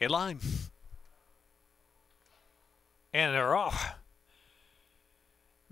in line. And they're off.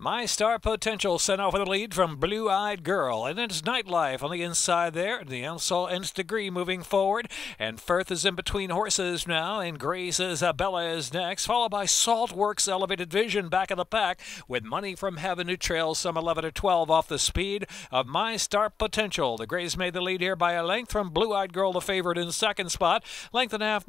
My Star Potential sent off with a lead from Blue Eyed Girl. And it's Nightlife on the inside there. The Ansel Nth Degree moving forward. And Firth is in between horses now. And Grace Isabella is next. Followed by Saltworks Elevated Vision back of the pack with Money from Heaven who trails some 11 or 12 off the speed of My Star Potential. The Grays made the lead here by a length from Blue Eyed Girl, the favorite in second spot. Length and a half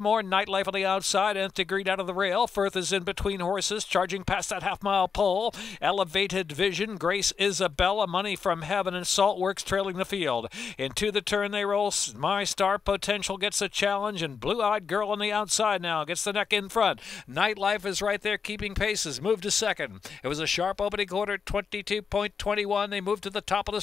more. Nightlife on the outside. Nth Degree out of the rail. Firth is in between horses, charging past that half mile pole. Elevated Vision, Grace Isabella, Money from Heaven, and Saltworks trailing the field. Into the turn they roll. My Star Potential gets a challenge, and Blue Eyed Girl on the outside now gets the neck in front. Nightlife is right there keeping paces. Moved to second. It was a sharp opening quarter, 22.21. They moved to the top of the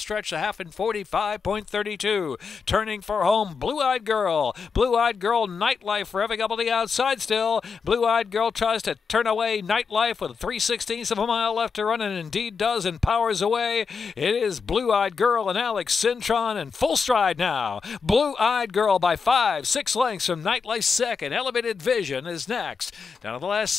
stretch, the half in 45.32. Turning for home, Blue Eyed Girl. Blue Eyed Girl, Nightlife revving up on the outside still. Blue Eyed Girl tries to turn away Nightlife with 3 16ths of a mile left to run and indeed does and powers away. It is Blue Eyed Girl and Alex Cintron in full stride now. Blue Eyed Girl by five, six lengths from Nightlife second. Elevated Vision is next. Down to the last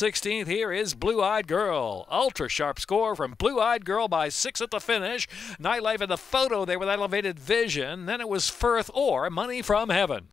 16th, here is Blue Eyed Girl. Ultra sharp score from Blue Eyed Girl by six at the finish. Nightlife in the photo there with Elevated Vision. Then it was Firth or Money from Heaven.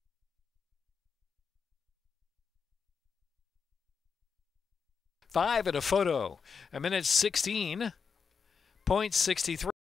Five at a photo. A minute 16.63.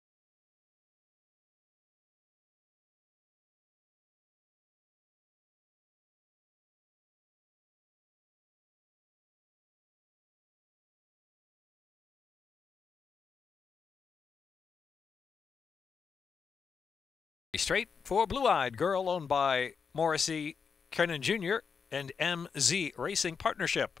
Straight for Blue Eyed Girl, owned by Morrissey Kernan Jr. and MZ Racing Partnership.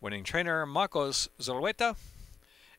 Winning trainer Marcos Zulueta.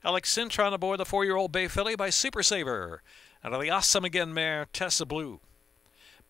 Alex Cintron aboard the four year old Bay Filly by Super Saver. Out of the Awesome Again mare Tessa Blue.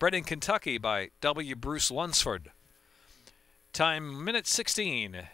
Bred in Kentucky by W. Bruce Lunsford. Time minute 16.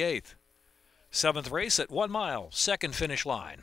Eighth. Seventh race at one mile, second finish line.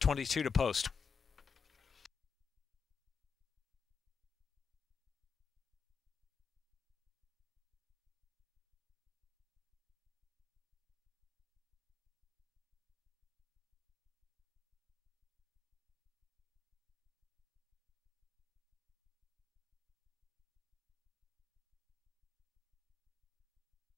22 to post.